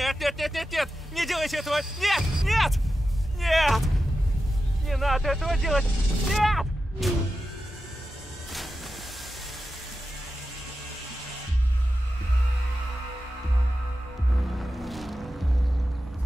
Нет, нет, нет, нет, нет! Не делайте этого! Нет! Нет! Нет! Не надо этого делать! Нет!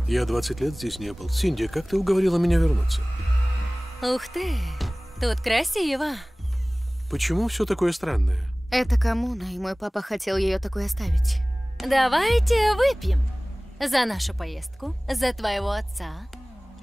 Я 20 лет здесь не был. Синди, как ты уговорила меня вернуться? Ух ты, тут красиво. Почему все такое странное? Это коммуна, и мой папа хотел ее такой оставить. Давайте выпьем. За нашу поездку, за твоего отца,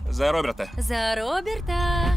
За Роберта. за Роберта.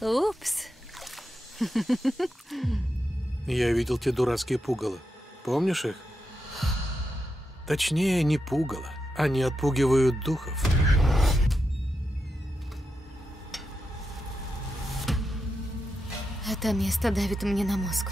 Упс. Я видел те дурацкие пугало. Помнишь их? Точнее, не пугало. Они отпугивают духов. Это место давит мне на мозг.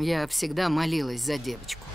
Я всегда молилась за девочку.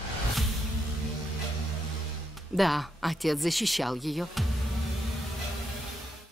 Да, отец защищал ее.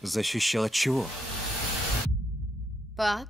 Защищал от чего? Пап,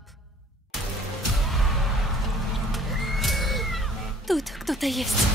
Тут кто-то есть.